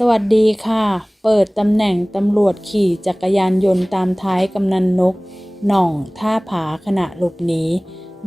สวัสดีค่ะ เปิดตำแหน่งตำรวจขี่จักรยานยนต์ตามท้ายกำนันนก หน่องท่าผาขณะหลบหนี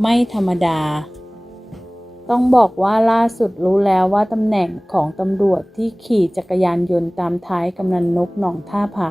ไม่ธรรมดา ต้องบอกว่าล่าสุดรู้แล้วว่าตำแหน่งของตำรวจที่ขี่จักรยานยนต์ตามท้ายกำนันนกหน่องท่าผา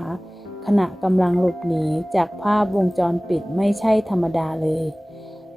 ขณะกำลังหลบหนีจากภาพวงจรปิดไม่ใช่ธรรมดาเลย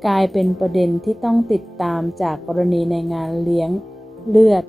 กลายเป็นประเด็นที่ต้องติดตามจากกรณีในงานเลี้ยงเลือด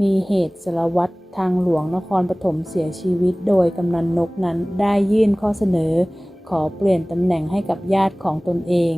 มีเหตุสารวัตรทางหลวงนครปฐมเสียชีวิต โดยกำนันนกนั้นได้ยื่นข้อเสนอ ขอเปลี่ยนตำแหน่งให้กับญาติของตนเอง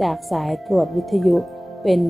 จากสายตรวจวิทยุเป็น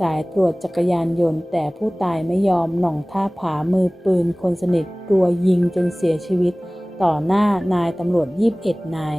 สายตรวจจักรยานยนต์ แต่ผู้ตายไม่ยอมหน่องท่าผามือปืนคนสนิทรัวยิงจนเสียชีวิต ต่อหน้านายตำรวจ 21 นาย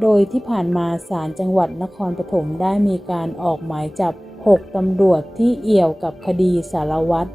โดยที่ผ่านมาศาลจังหวัดนครปฐมได้มีการออกหมายจับ 6 ตำรวจที่เอี่ยวกับคดีสารวัตร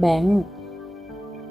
แบงค์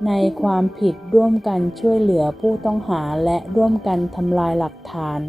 ในความผิดร่วมกันช่วยเหลือผู้ต้องหาและร่วมกันทำลายหลักฐาน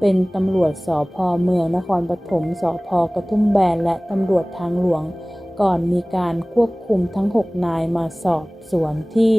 เป็นตำรวจสพเมืองนครปฐมสพกระทุ่มแบนและตำรวจทางหลวง ก่อนมีการควบคุมทั้ง 6 นายมาสอบสวนที่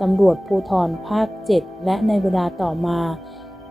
ตำรวจภูธรภาค 7 และในเวลาต่อมา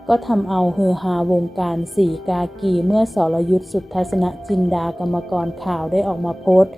ก็ทำเอาเฮอฮาวงการสีกากีเมื่อสรยุทธสุทธัศนจินดากรรมกรข่าวได้ออกมาโพสต์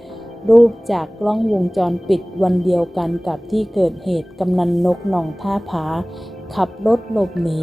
รูปจากกล้องวงจรปิดวันเดียวกันกับที่เกิดเหตุกำนันนกหนองท่าผา ขับรถหลบหนี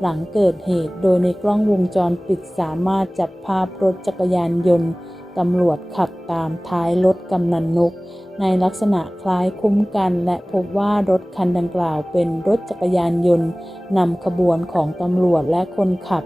หลังเกิดเหตุโดยในกล้องวงจรปิดสามารถจับภาพรถจักรยานยนต์ตำรวจขับตามท้ายรถกำนันนก ในลักษณะคล้ายคุ้มกันและพบว่ารถคันดังกล่าวเป็นรถจักรยานยนต์นำขบวนของตำรวจและคนขับ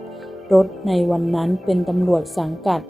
รถในวันนั้นเป็นตำรวจสังกัด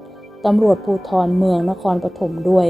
ตำรวจภูธรเมืองนครปฐมด้วย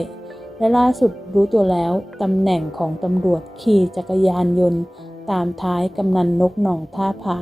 และล่าสุดรู้ตัวแล้วตำแหน่งของตำรวจขี่จักรยานยนต์ ตามท้ายกำนันนกหน่องท่าผา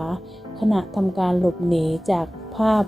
ขณะทำการหลบหนีจากภาพ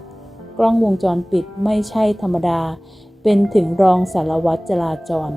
กล้องวงจรปิดไม่ใช่ธรรมดา เป็นถึงรองสารวัตรจราจร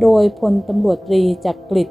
โดยพลตำรวจตรีจักริด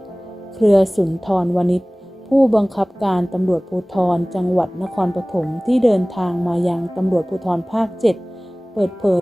เครือสุนทรวณิชผู้บังคับการตำรวจภูธรจังหวัดนครปฐมที่เดินทางมายังตำรวจภูธรภาค 7 เปิดเผย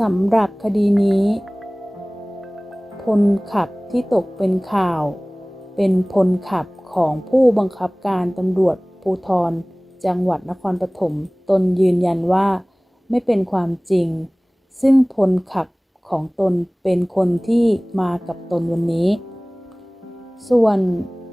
สำหรับคดีนี้ ลขับที่ตกเป็นข่าว เป็นพลขับของผู้บังคับการตำรวจภูธร จังหวัดนครปฐมตนยืนยันว่าไม่เป็นความจริง ซึ่งพลขับของตนเป็นคนที่มากับตนวันนี้ ส่วน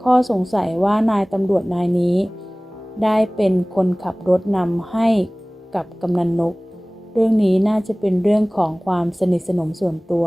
ข้อสงสัยว่านายตำรวจนายนี้ ได้เป็นคนขับรถนำให้กับกำนันนก เรื่องนี้น่าจะเป็นเรื่องของความสนิทสนมส่วนตัว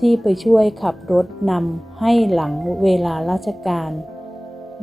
ที่ไปช่วยขับรถนำให้หลังเวลาราชการ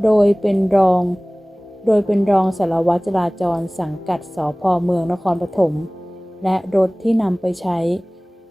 โดยเป็นรอง โดยเป็นรองสารวัตรจราจรสังกัดสพเมืองนครปฐม และรถที่นำไปใช้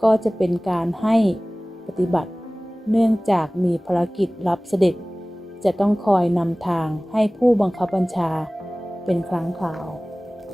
ก็จะเป็นการให้ปฏิบัติ เนื่องจากมีภารกิจรับเสด็จ จะต้องคอยนำทางให้ผู้บังคับบัญชาเป็นครั้งคราว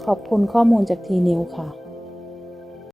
ขอบคุณข้อมูลจากทีนิวค่ะ